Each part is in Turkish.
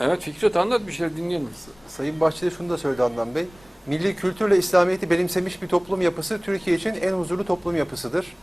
Evet Fikret anlat bir şeyler dinleyelim. Sayın Bahçeli şunu da söyledi Adnan Bey. Milli kültürle İslamiyet'i benimsemiş bir toplum yapısı Türkiye için en huzurlu toplum yapısıdır.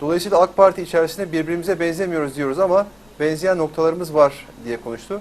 Dolayısıyla AK Parti içerisinde birbirimize benzemiyoruz diyoruz ama benzeyen noktalarımız var diye konuştu.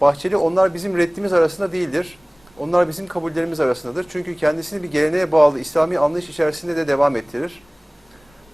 Bahçeli onlar bizim reddimiz arasında değildir. Onlar bizim kabullerimiz arasındadır. Çünkü kendisini bir geleneğe bağlı İslami anlayış içerisinde de devam ettirir.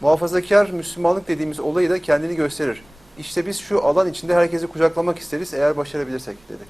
Muhafazakar Müslümanlık dediğimiz olayı da kendini gösterir. İşte biz şu alan içinde herkesi kucaklamak isteriz eğer başarabilirsek dedi.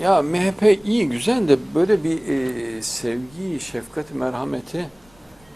Ya MHP iyi güzel de böyle bir e, sevgi, şefkat, merhameti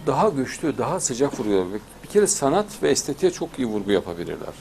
daha güçlü, daha sıcak vuruyor. Bir kere sanat ve estetiğe çok iyi vurgu yapabilirler.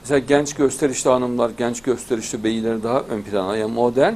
Mesela genç gösterişli hanımlar, genç gösterişli beyler daha ön plana. Yani modern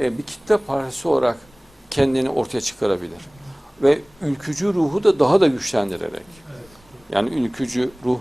e, bir kitle partisi olarak kendini ortaya çıkarabilir. Ve ülkücü ruhu da daha da güçlendirerek. Yani ülkücü ruh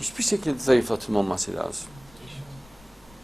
hiçbir şekilde zayıflatılmaması lazım.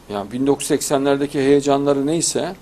Yani 1980'lerdeki heyecanları neyse,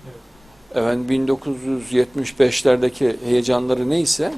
efendim 1975'lerdeki heyecanları neyse,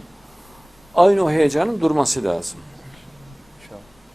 aynı o heyecanın durması lazım.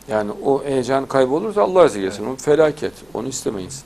Yani o heyecan kaybolursa Allah razı gelsin. O felaket. Onu istemeyiz.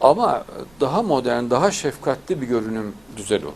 Ama daha modern, daha şefkatli bir görünüm güzel olur.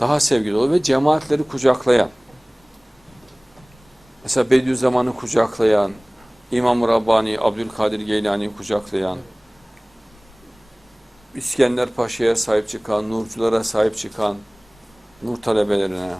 Daha sevgili olur ve cemaatleri kucaklayan. Mesela Bediüzzaman'ı kucaklayan, İmam Rabbani, Abdülkadir Geylani'yi kucaklayan, İskender Paşa'ya sahip çıkan, nurculara sahip çıkan, nur talebelerine.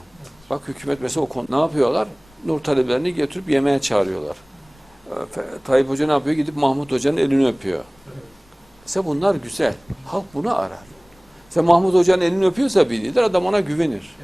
Bak hükümet mesela o konu ne yapıyorlar? Nur talebelerini getirip yemeğe çağırıyorlar. Fe- Tayyip Hoca ne yapıyor? Gidip Mahmut Hoca'nın elini öpüyor. Mesela bunlar güzel. Halk bunu arar. Mesela Mahmut Hoca'nın elini öpüyorsa bir lider adam ona güvenir.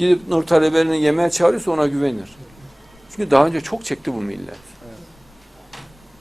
Gidip Nur talebelerini yemeğe çağırıyorsa ona güvenir. Çünkü daha önce çok çekti bu millet.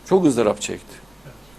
Çok ızdırap çekti.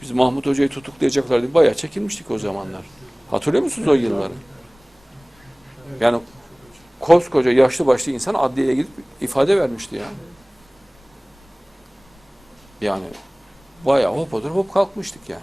Biz Mahmut Hoca'yı tutuklayacaklar diye bayağı çekilmiştik o zamanlar. Hatırlıyor musunuz o yılları? Yani koskoca yaşlı başlı insan adliyeye gidip ifade vermişti ya. Yani bayağı hop otur hop kalkmıştık yani.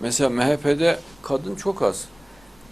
Mesela MHP'de kadın çok az.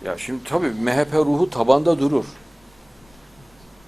Ya şimdi tabii MHP ruhu tabanda durur.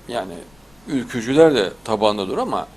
Yani ülkücüler de tabanda durur ama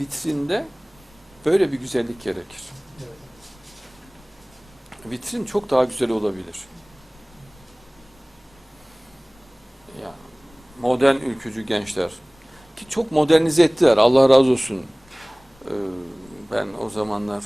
vitrinde böyle bir güzellik gerekir. Vitrin çok daha güzel olabilir. Yani modern ülkücü gençler ki çok modernize ettiler. Allah razı olsun. Ee, ben o zamanlar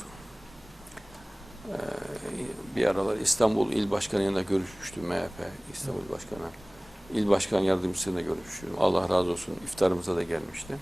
bir aralar İstanbul İl Başkanı yanında görüşmüştüm MHP İstanbul İl Başkanı. İl Başkan Yardımcısıyla görüşmüştüm. Allah razı olsun iftarımıza da gelmişti.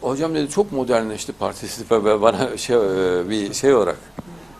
Hocam dedi çok modernleşti partisi ve bana şey e, bir şey olarak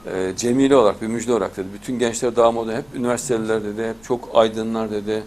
e, cemile olarak bir müjde olarak dedi. Bütün gençler daha modern, hep üniversiteliler dedi, hep çok aydınlar dedi,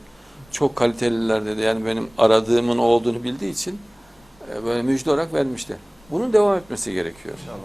çok kaliteliler dedi. Yani benim aradığımın o olduğunu bildiği için e, böyle müjde olarak vermişti. Bunun devam etmesi gerekiyor. İnşallah.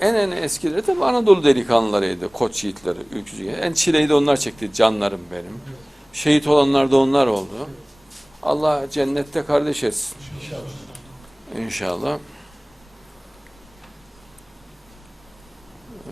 En en eskileri tabii Anadolu delikanlılarıydı, koç yiğitleri, ülkücü. En çileyi de onlar çekti, canlarım benim. Şehit olanlar da onlar oldu. Allah cennette kardeş etsin. İnşallah. Ee,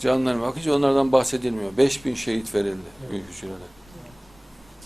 Canlarım bak onlardan bahsedilmiyor. 5000 şehit verildi ülkücülere.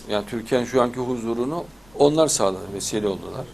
Yani Türkiye'nin şu anki huzurunu onlar sağladı, vesile oldular.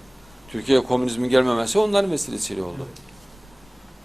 Türkiye'ye komünizmin gelmemesi onların vesilesiyle oldu.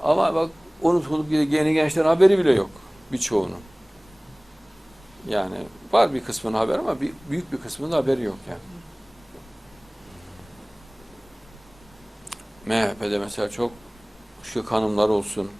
Ama bak unutulup. Yeni gençlerin haberi bile yok birçoğunun. Yani var bir kısmının haberi ama bir, büyük bir kısmının haberi yok yani. MHP'de mesela çok şık hanımlar olsun.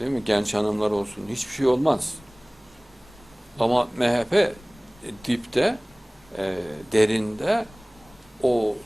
Değil mi? Genç hanımlar olsun. Hiçbir şey olmaz. Ama MHP dipte, e, derinde o,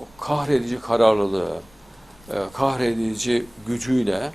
o kahredici kararlılığı, e, kahredici gücüyle,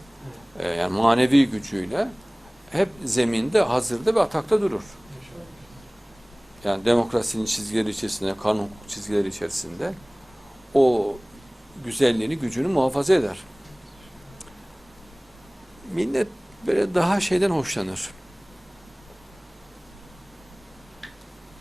e, yani manevi gücüyle hep zeminde, hazırda ve atakta durur. Yani demokrasinin çizgileri içerisinde, kanun hukuk çizgileri içerisinde o güzelliğini, gücünü muhafaza eder. Millet böyle daha şeyden hoşlanır.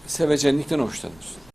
Sevecenlikten hoşlanır.